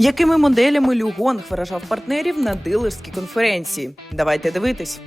Якими моделями Люгонг виражав партнерів на дилерській конференції? Давайте дивитись.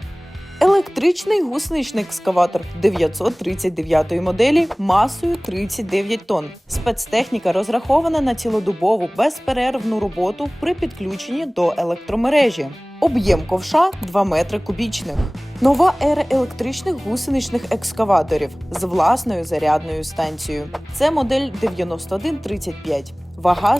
Електричний гусеничний екскаватор 939 моделі масою 39 тонн. Спецтехніка розрахована на цілодобову безперервну роботу при підключенні до електромережі. Об'єм ковша 2 метри кубічних. Нова ера електричних гусеничних екскаваторів з власною зарядною станцією. Це модель 9135. Вага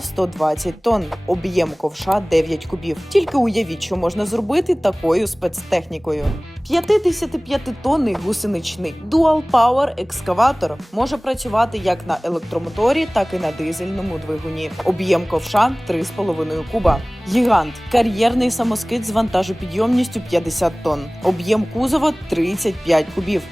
120 тонн, об'єм ковша 9 кубів. Тільки уявіть, що можна зробити такою спецтехнікою. 55-тонний гусеничний Dual Power екскаватор може працювати як на електромоторі, так і на дизельному двигуні. Об'єм ковша 3,5 куба. Гігант кар'єрний самоскид з вантажопідйомністю 50 тонн. Об'єм кузова 35 кубів.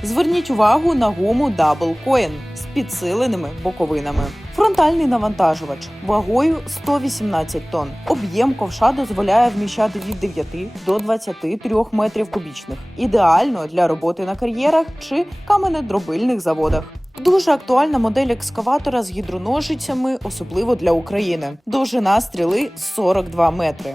Зверніть увагу на гуму Double Coin з підсиленими боковинами. Фронтальний навантажувач вагою 118 тонн. Об'єм ковша дозволяє вміщати від 9 до 23 метрів кубічних. Ідеально для роботи на кар'єрах чи каменедробильних заводах. Дуже актуальна модель екскаватора з гідроножицями, особливо для України. Довжина стріли 42 метри.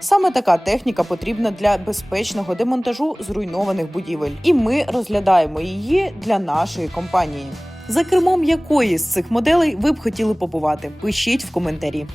Саме така техніка потрібна для безпечного демонтажу зруйнованих будівель, і ми розглядаємо її для нашої компанії. За кермом якої з цих моделей ви б хотіли побувати? Пишіть в коментарі.